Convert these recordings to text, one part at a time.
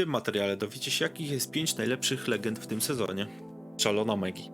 tym materiale dowiecie się, jakich jest 5 najlepszych legend w tym sezonie. Szalona Megi.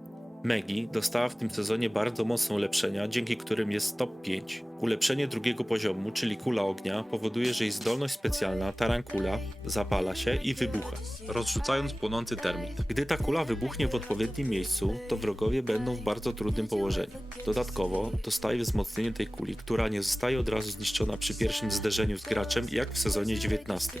Megi dostała w tym sezonie bardzo mocne ulepszenia, dzięki którym jest top 5. Ulepszenie drugiego poziomu, czyli kula ognia, powoduje, że jej zdolność specjalna, tarankula, zapala się i wybucha, rozrzucając płonący termit. Gdy ta kula wybuchnie w odpowiednim miejscu, to wrogowie będą w bardzo trudnym położeniu. Dodatkowo dostaje wzmocnienie tej kuli, która nie zostaje od razu zniszczona przy pierwszym zderzeniu z graczem, jak w sezonie 19.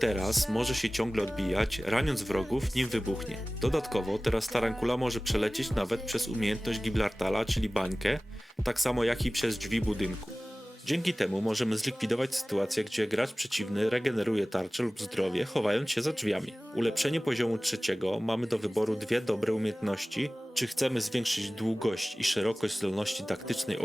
Teraz może się ciągle odbijać, raniąc wrogów, nim wybuchnie. Dodatkowo teraz tarankula może przelecieć nawet przez umiejętność Gibraltala, czyli bańkę, tak samo jak i przez drzwi budynku. Dzięki temu możemy zlikwidować sytuację, gdzie gracz przeciwny regeneruje tarczę lub zdrowie, chowając się za drzwiami. Ulepszenie poziomu trzeciego mamy do wyboru dwie dobre umiejętności, czy chcemy zwiększyć długość i szerokość zdolności taktycznej o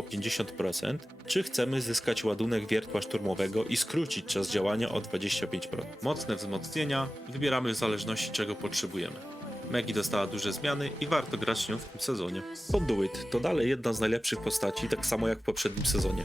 50%, czy chcemy zyskać ładunek wiertła szturmowego i skrócić czas działania o 25%. Mocne wzmocnienia wybieramy w zależności czego potrzebujemy. Megi dostała duże zmiany i warto grać nią w tym sezonie. Conduit to dalej jedna z najlepszych postaci, tak samo jak w poprzednim sezonie.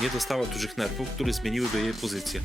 Nie dostała dużych nerwów, które zmieniłyby jej pozycję.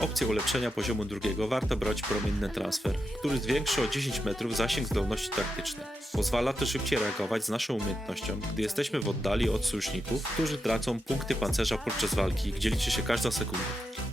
Opcję ulepszenia poziomu drugiego warto brać promienny transfer, który zwiększy o 10 metrów zasięg zdolności taktycznej. Pozwala to szybciej reagować z naszą umiejętnością, gdy jesteśmy w oddali od sojuszników, którzy tracą punkty pancerza podczas walki, gdzie liczy się każda sekunda.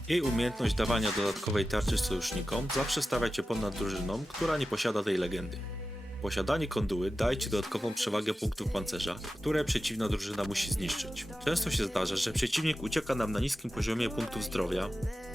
Jej umiejętność dawania dodatkowej tarczy sojusznikom zawsze stawia cię ponad drużyną, która nie posiada tej legendy. Posiadanie konduły daje ci dodatkową przewagę punktów pancerza, które przeciwna drużyna musi zniszczyć. Często się zdarza, że przeciwnik ucieka nam na niskim poziomie punktów zdrowia,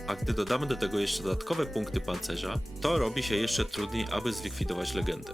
a gdy dodamy do tego jeszcze dodatkowe punkty pancerza, to robi się jeszcze trudniej, aby zlikwidować legendę.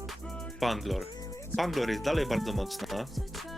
Banglor. Banglor jest dalej bardzo mocna.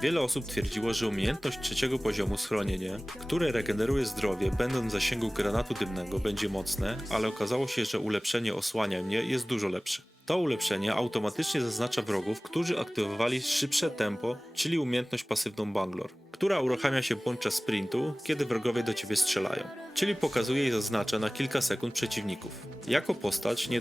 Wiele osób twierdziło, że umiejętność trzeciego poziomu schronienie, które regeneruje zdrowie będąc w zasięgu granatu dymnego będzie mocne, ale okazało się, że ulepszenie osłania mnie jest dużo lepsze. To ulepszenie automatycznie zaznacza wrogów, którzy aktywowali szybsze tempo, czyli umiejętność pasywną Banglor, która uruchamia się podczas sprintu, kiedy wrogowie do ciebie strzelają, czyli pokazuje i zaznacza na kilka sekund przeciwników. Jako postać nie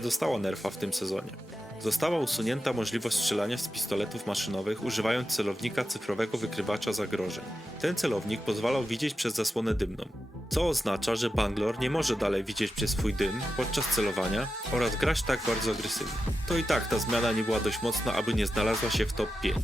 dostała nerfa w tym sezonie. Została usunięta możliwość strzelania z pistoletów maszynowych używając celownika cyfrowego wykrywacza zagrożeń. Ten celownik pozwalał widzieć przez zasłonę dymną, co oznacza, że Banglor nie może dalej widzieć przez swój dym podczas celowania oraz grać tak bardzo agresywnie. To i tak ta zmiana nie była dość mocna, aby nie znalazła się w top 5.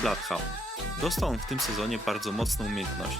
Bloodhound. Dostał on w tym sezonie bardzo mocną umiejętność.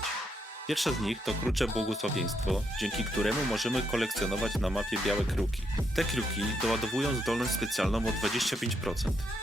Pierwsza z nich to krucze błogosławieństwo, dzięki któremu możemy kolekcjonować na mapie białe kruki. Te kruki doładowują zdolność specjalną o 25%.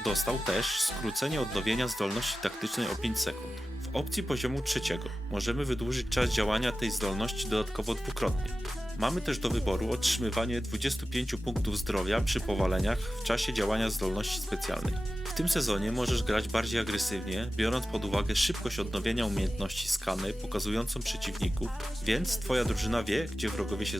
Dostał też skrócenie odnowienia zdolności taktycznej o 5 sekund. W opcji poziomu trzeciego możemy wydłużyć czas działania tej zdolności dodatkowo dwukrotnie. Mamy też do wyboru otrzymywanie 25 punktów zdrowia przy powaleniach w czasie działania zdolności specjalnej. Tym sezonie możesz grać bardziej agresywnie, biorąc pod uwagę szybkość odnowienia umiejętności skany pokazującą przeciwników, więc twoja drużyna wie, gdzie wrogowie się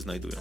znajdują.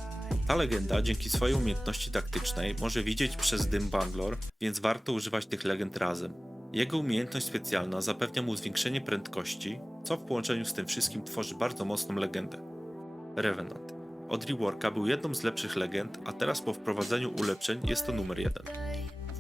Ta legenda dzięki swojej umiejętności taktycznej może widzieć przez dym Banglor, więc warto używać tych legend razem. Jego umiejętność specjalna zapewnia mu zwiększenie prędkości, co w połączeniu z tym wszystkim tworzy bardzo mocną legendę. Revenant. Od reworka był jedną z lepszych legend, a teraz po wprowadzeniu ulepszeń jest to numer jeden.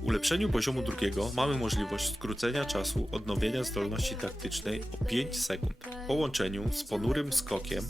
Ulepszeniu poziomu drugiego mamy możliwość skrócenia czasu odnowienia zdolności taktycznej o 5 sekund. W połączeniu z ponurym skokiem,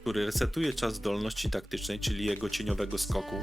który resetuje czas zdolności taktycznej, czyli jego cieniowego skoku,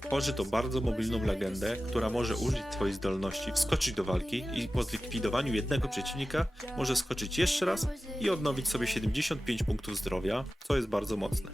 tworzy to bardzo mobilną legendę, która może użyć swojej zdolności, wskoczyć do walki i po zlikwidowaniu jednego przeciwnika może skoczyć jeszcze raz i odnowić sobie 75 punktów zdrowia, co jest bardzo mocne.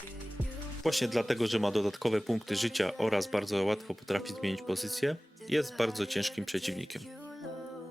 Właśnie dlatego, że ma dodatkowe punkty życia oraz bardzo łatwo potrafi zmienić pozycję, jest bardzo ciężkim przeciwnikiem.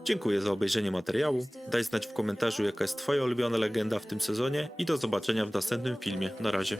Dziękuję za obejrzenie materiału. Daj znać w komentarzu, jaka jest Twoja ulubiona legenda w tym sezonie i do zobaczenia w następnym filmie. Na razie.